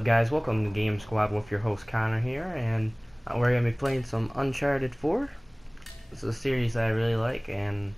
up guys, welcome to Game Squad with your host Connor here, and uh, we're going to be playing some Uncharted 4. This is a series I really like, and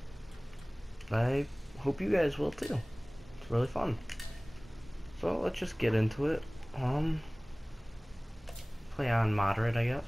I hope you guys will too. It's really fun. So let's just get into it. Um, Play on moderate, I guess.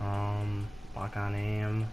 Um, lock on aim,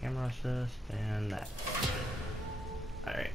camera assist, and that. Alright.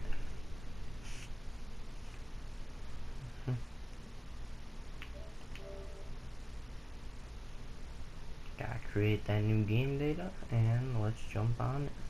Create that new game data and let's jump on it.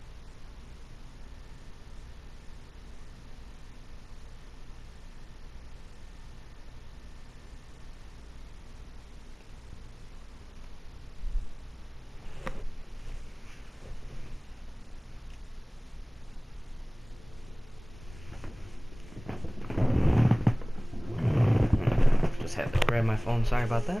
Just had to grab my phone, sorry about that.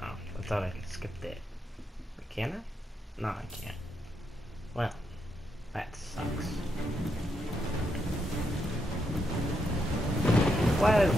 Oh, I thought I could skip that. Can I? No, I can't. Well, that sucks. Whoa!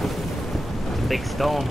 It's a big stone.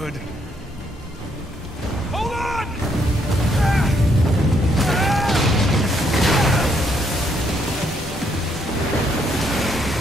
Really not good. Hold on!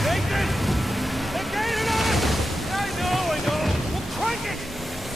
Nathan! They're gaining on us! I know, I know. We'll crank it!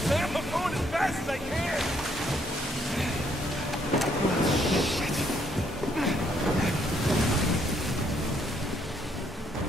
Sam, I'm going as fast as I can.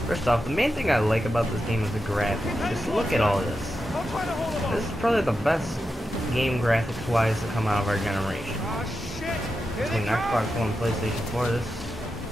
First off, the main thing I like about this game is the graphics. Just look at all this. I'll try to hold them This is probably the best game graphics wise to come out of our generation. Ah, Between Xbox! One and PlayStation 4, this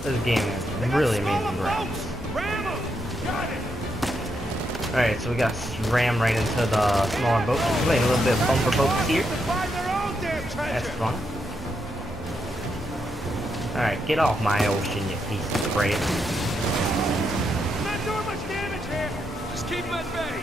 this game has really amazing graphics. boats! Got it! Alright, so we got ram right into the smaller boat. Playing a little bit of bumper boats here. To find their own damn treasure! That's fun. Alright, get off my ocean, you piece of crap. Not doing much damage here. Just keep them at bay.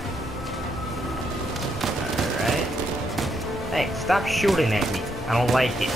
Hey, stop shooting at me. I don't like it.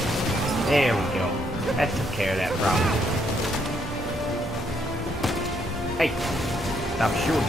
There we go. That took care of that problem. Hey, stop shooting.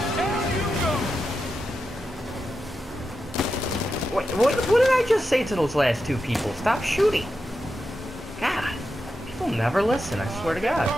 What, what, what did I just say to those last two people? Stop shooting. God, people never listen, I swear to God.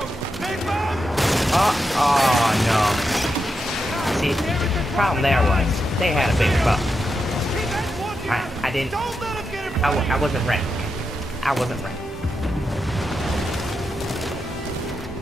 Oh, oh no. See, the problem there was, they had a big buck. I. I didn't. I, I wasn't ready. I wasn't ready.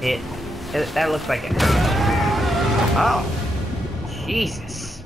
It, it that looks like it. Oh, Jesus.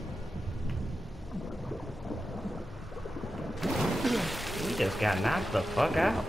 We just got knocked the fuck out.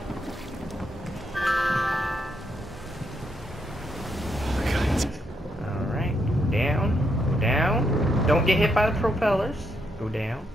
Alright, go down, go down. Don't get hit by the propellers. Go down.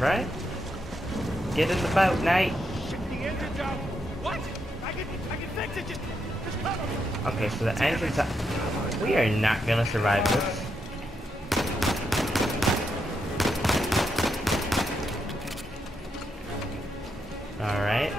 Right? Get in the boat, Nate. Okay, so the engine's out. We are not gonna survive this. Alright.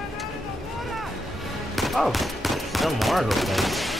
Oh, there's still more of those things.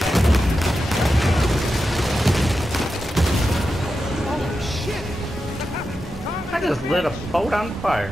Just lit a boat on fire.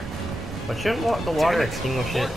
But shouldn't wa- the water extinguish it?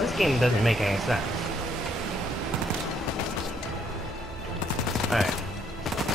This game doesn't make any sense. Alright.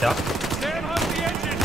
Duck. Sam, how's the engine?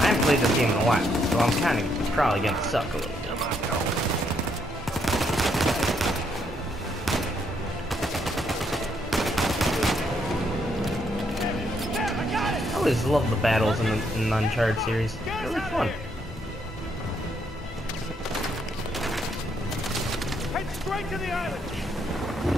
I haven't played this game in a while, so I'm kind of probably gonna suck a little always love the battles in the, in the Uncharted series. They're really fun. Island.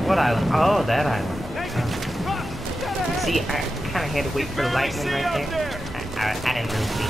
What island? Oh, that island. See, I kind of had to wait for the lightning right there. I, I, I didn't really see.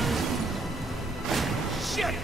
Shit!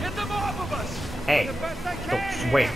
Hit them off of us. Hey, don't swear.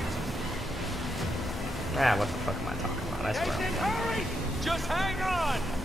Ah, what the fuck am I talking about? I swear. Nathan, hurry! Just hang on.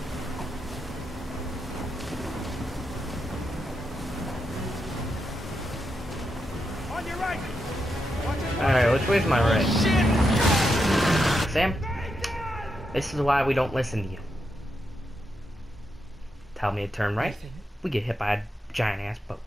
Alright, which way's my right? Sam, this is why we don't listen to you. Tell me to turn right, we get hit by a giant ass boat.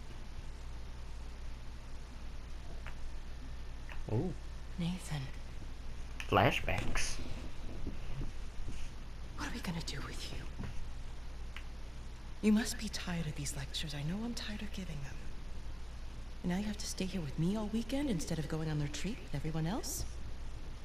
Ooh, Nathan, flashbacks. what are we gonna do with you? You must be tired of these lectures. I know I'm tired of giving them. And now you have to stay here with me all weekend instead of going on the retreat with everyone else?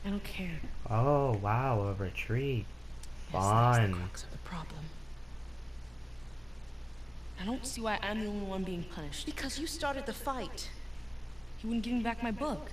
I don't care. Oh, wow, a retreat. Yes, that's Fun. the crux of the problem. I don't see why I'm the only one being punished. Because you started the fight. He wouldn't give me back my book.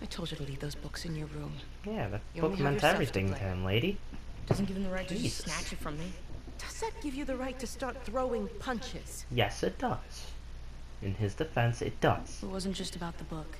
I told you to leave those books in your room. Yeah, that You book meant yourself to everything to him, lady. Doesn't give him the right to just snatch it from me. Does that give you the right to start throwing punches? Yes, it does. In his defense, it does. It wasn't just about the book.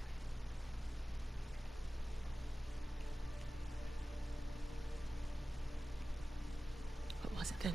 What was it then?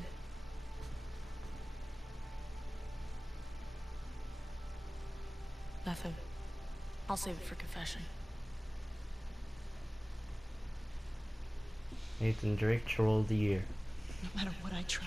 Nothing. I'll save it for confession. Nathan Drake, Troll of the Year. No matter what I try,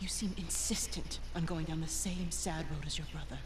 you seem insistent on going down the same sad road as your brother.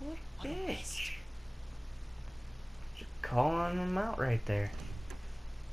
What What bitch. Just calling him out right there.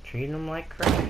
Treating him like crap.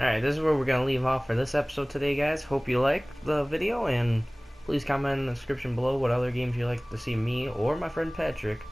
Alright, this is where we're going to leave off for this episode today, guys. Hope you liked the video, and please comment in the description below what other games you'd like to see me or my friend Patrick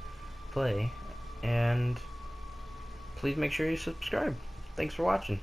play. And please make sure you subscribe. Thanks for watching.